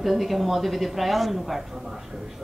Então tem que arrumar o DVD pra ela no quarto.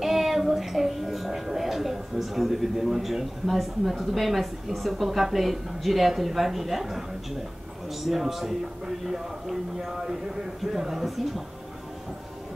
É, eu vou ficar eu Mas aquele DVD não adianta. Mas, mas tudo bem, mas e se eu colocar pra ele direto, ele vai direto? Não, vai direto. Pode ser, não sei. Então faz assim então.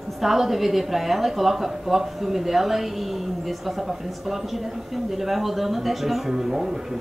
Instala o DVD pra ela e coloca, coloca o filme dela e em vez de passar pra frente, você coloca direto o filme dele. Vai rodando até chegar tem filme longo aquele?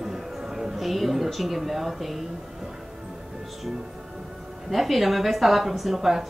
Tem o da Tingle Bell, tem. Né, filha? Mas vai instalar pra você no quarto.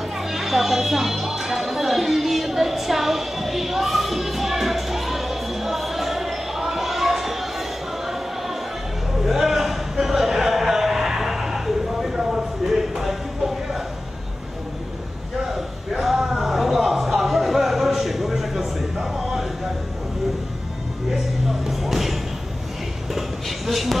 Deixa uma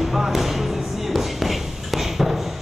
Embaixo, inclusive.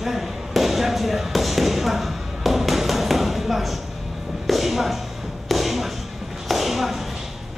Já, já, já. Embaixo. Embaixo. Embaixo. Embaixo. Embaixo.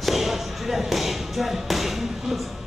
Embaixo. Direto. Já. Cruza.